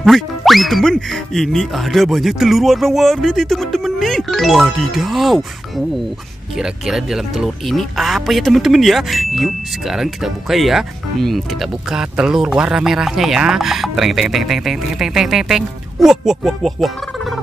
Wih, teman-teman, ini ada banyak telur warna-warni nih teman-teman nih. Wadidaw. Uh, kira-kira dalam telur ini apa ya teman-teman ya? Yuk, sekarang kita buka ya. Hmm, kita buka telur warna merahnya ya. Teng teng teng teng teng teng teng teng teng teng. Wah, wah, wah, wah, wah.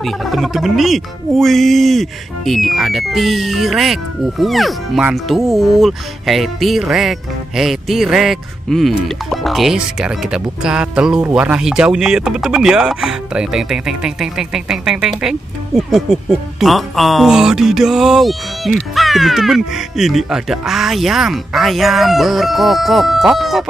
Lihat teman-teman nih. Wih, ini ada tirek. Uhuy, mantul. Hei tirek, hei tirek. Hmm, oke, sekarang kita buka telur warna hijaunya ya teman-teman ya. Teng teng teng teng teng teng teng teng teng teng teng. Uhuhuhu, tuh. Wadidaw. Hmm, teman-teman, ini ada ayam. Ayam berkokok, kokok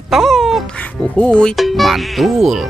petok. Uhuy, mantul.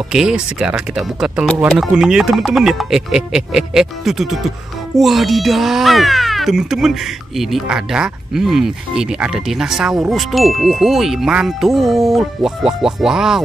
Oke, sekarang kita buka telur warna kuningnya ya teman-teman ya. Eh, eh, eh, eh, eh, tuh, tuh, tuh, tuh. Wadidaw, teman-teman, ini ada, hmm, ini ada dinosaurus tuh. Uhuy, mantul. Wah, wah, wah, wow.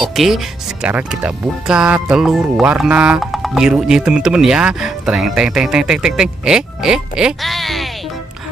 Oke, sekarang kita buka telur warna birunya teman-teman ya. Teng, teng, teng, teng, teng, teng, teng. Eh, eh, eh.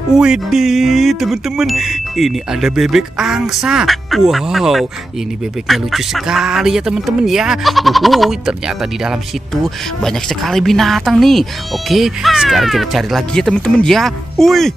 Widih, teman-teman, ini ada bebek angsa. Wow, ini bebeknya lucu sekali ya teman-teman ya. Uhuy, ternyata di dalam situ banyak sekali binatang nih. Oke, sekarang kita cari lagi ya teman-teman ya. Wih,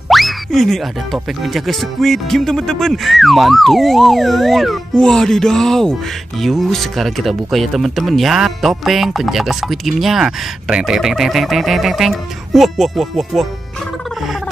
ini ada topeng penjaga Squid Game teman-teman. Mantul. Wadidaw. Yuk sekarang kita buka ya teman-teman ya topeng penjaga Squid Game-nya. Teng teng teng teng teng teng teng teng. Wah wah wah wah wah.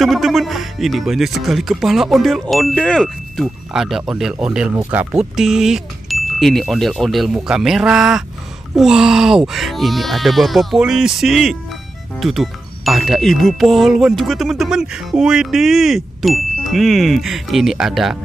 Teman-teman, ini banyak sekali kepala ondel-ondel. Tuh, ada ondel-ondel muka putih. Ini ondel-ondel muka merah. Wow, ini ada bapak polisi. Tuh tuh, ada ibu polwan juga teman-teman. Widih, tuh. Hmm, ini ada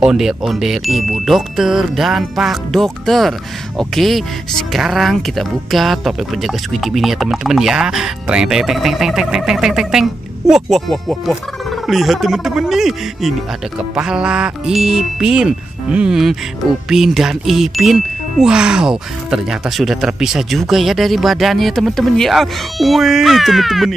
ondel-ondel ibu dokter dan pak dokter. Oke, sekarang kita buka topeng penjaga Game ini ya teman-teman ya. Teng teng teng teng teng teng teng teng teng teng. Wah wah wah wah wah. Lihat teman-teman nih, ini ada kepala Ipin. Hmm, Upin dan Ipin. Wow, ternyata sudah terpisah juga ya dari badannya teman-teman ya. Wih, teman-teman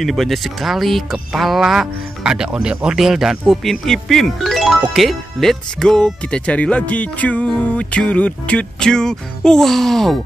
ini banyak sekali kepala, ada ondel-ondel dan Upin Ipin. Oke, let's go. Kita cari lagi. Cu, curut, cu, cu. Wow.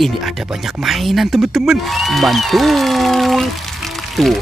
Ini ada banyak mainan teman-teman. Mantul. Tuh.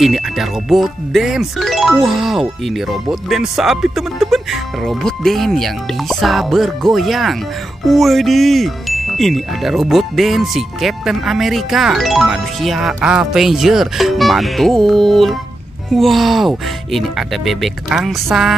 Ini ada robot dance. Wow, ini robot dance sapi teman-teman. Robot dance yang bisa bergoyang. Waduh. Ini ada robot dance si Captain America, manusia Avenger, mantul. Wow, ini ada bebek angsa.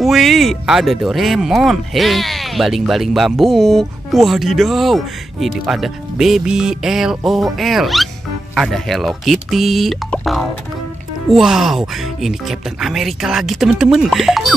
Wih, ada Doraemon. Hei, baling-baling bambu. Wadidaw, ini ada Baby LOL. Ada Hello Kitty. Wow, ini Captain America lagi teman-teman.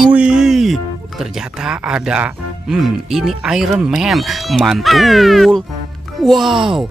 Wih, ternyata ada. Hmm, ini Iron Man. Mantul. Wow,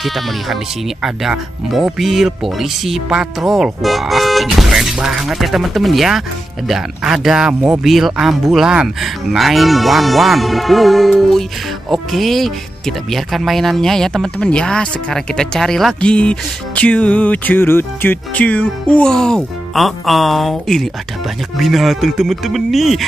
kita melihat di sini ada mobil polisi patrol. Wah, ini keren banget ya teman-teman ya. Dan ada mobil ambulan 911. Wuhui. Oke, kita biarkan mainannya ya teman-teman ya. Sekarang kita cari lagi. Cu curut cucu. Wow. Uh -oh. Ini ada banyak binatang teman-teman nih.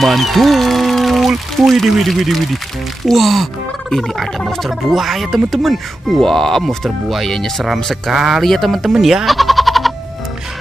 Mantul. Widih, widih, widih, widih. Wah, ini ada monster buaya teman-teman. Wah, monster buayanya seram sekali ya teman-teman ya.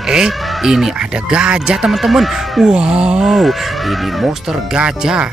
Eh, ini ada gajah teman-teman. Wow, ini monster gajah.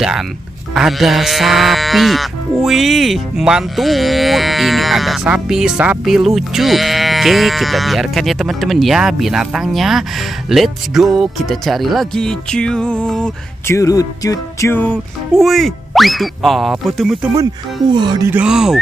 Dan ada sapi. Wih, mantul. Ini ada sapi, sapi lucu. Oke, kita biarkan ya teman-teman ya binatangnya. Let's go, kita cari lagi. Cu, curut, cucu. Wih, itu apa teman-teman? Wadidaw.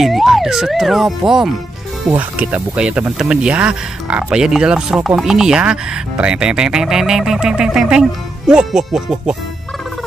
Ini ada stropom. Wah, kita buka ya teman-teman ya. Apa ya di dalam stropom ini ya? Teng teng teng teng teng teng teng teng teng. Wah, wah, wah, wah, wah.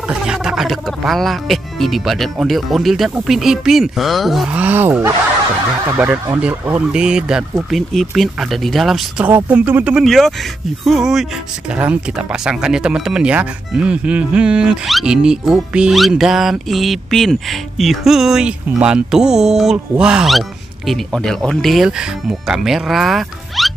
Ternyata ada kepala. Eh, ini badan ondel-ondel dan upin ipin. Wow, ternyata badan ondel-ondel dan upin ipin ada di dalam stropom teman-teman ya. Yuhui. Sekarang kita pasangkan ya teman-teman ya. Hmm, hmm, hmm. Ini upin dan ipin. Yuhui, mantul. Wow. Ini ondel-ondel, muka merah,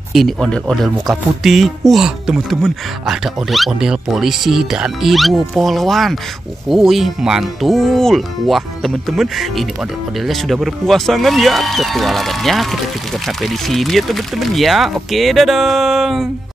Ini ondel-ondel muka putih. Wah, teman-teman, ada ondel-ondel polisi dan ibu polwan. Uhui, mantul. Wah, teman-teman, ini ondel-ondelnya sudah berpuasangan ya. Petualangannya kita cukupkan sampai di sini ya, teman-teman ya. Oke, dadah.